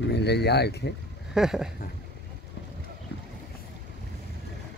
मेरे आए थे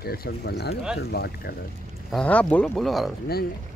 केसर बना लो फिर बात कर रहे हाँ। हाँ बोलो बोलो आराम से नहीं नहीं।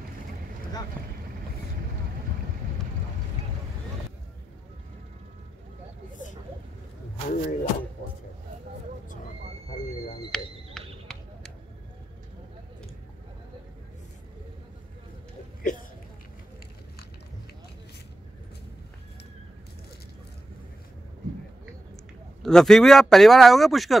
रफीक भाई आप पहली बार आए होगे पुष्कर?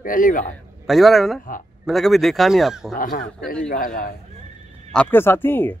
पहली बार। पहली बार आए हो ना? हाँ। मैंने कभी देखा नहीं आपको। हाँ हाँ पहली बार आए। आपके साथी हैं ये?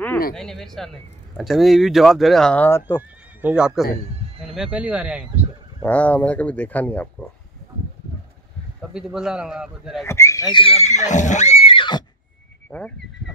नहीं नहीं नहीं मेरे साथ नहीं। अच्छा मैं ये भी जवाब दे रहे हैं। हाँ हाँ तो नहीं आपके साथ। नहीं नहीं, मैं पहली बार आया हाँ मैंने कभी देखा नहीं आपको। अभी तो बोल रहा हूँ आपको जरा नहीं तो मैं की बार आऊँगा हाँ?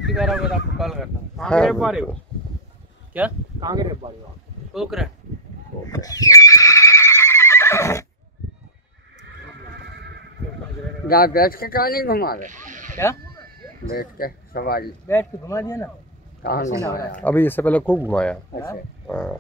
की तो आपको कॉल करता हूँ। हाँ, बिल्कुल। क्या? जहाँ बैठ के कहाँ नहीं घुमा रहे क्या? बैठ के सवारी। बैठ के घुमा दिया ना? कहाँ घुमाया? अभी इससे पहले खूब घुमाया। अच्छा हाँ।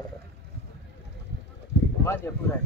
घुमा दिया पूरा।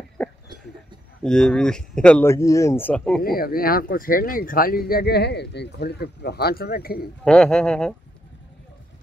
ये भी अलग ही है इंसान। नहीं अब यहाँ कुछ है नहीं खाली जगह है खुल के हाथ रखे। हाँ हाँ हाँ हाँ।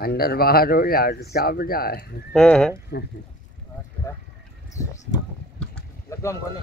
अंदर बाहर हो जाए। तो क्या बजाए हमको नहीं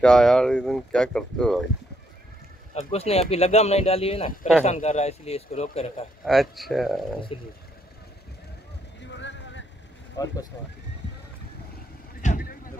क्या यार एकदम क्या करते हो भाई? अब कुछ नहीं अभी लगाम नहीं डाली है ना परेशान कर रहा है इसलिए इसको रोक के रखा है। अच्छा। इसीलिए। और कुछ नहीं।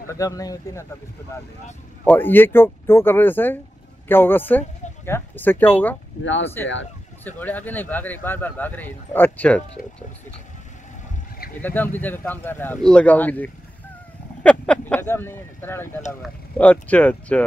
लगाम नहीं होती ना तब इसको डाल देंगे। और ये क्यों क्यों कर रहे हैं इसे? क्या होगा इससे? क्या? इससे क्या होगा? इससे- घोड़े आगे नहीं भाग रही बार बार भाग रही अच्छा अच्छा अच्छा। लगाम की जगह काम कर रहा है अब। लगाओगे जी ये लगाम नहीं है डाला हुआ है। अच्छा अच्छा।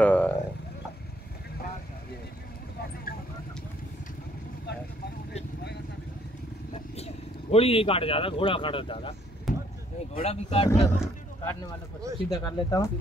घोड़ी नहीं काट जाता घोड़ा काट जाता घोड़ा भी काट रहा काटने वाले को सीधा कर लेता हूँ।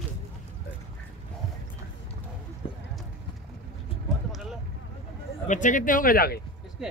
बच्चे कितने हो गए जाके? किसके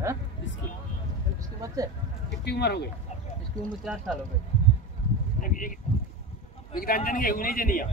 हाँ? इसकी? इसके बच्चे? कितनी उम्र हो गई? इसकी उम्र चार साल हो गई। रंजन के नहीं जनिया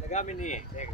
लगा में नहीं है देख।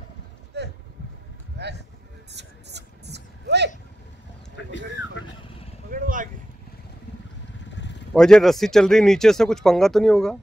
और ये रस्सी चल रही नीचे से कुछ पंगा तो नहीं होगा?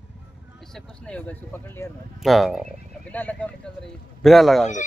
इससे कुछ नहीं होगा इसको पकड़ लिया ना हाँ। बिना लगाम चल रही है। बिना लगाएँगे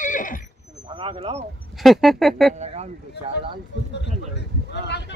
भगा के लाओ। लगाम के चालान खुद चल जाए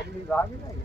अपनी भाग नहीं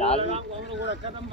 हम लोग खत्म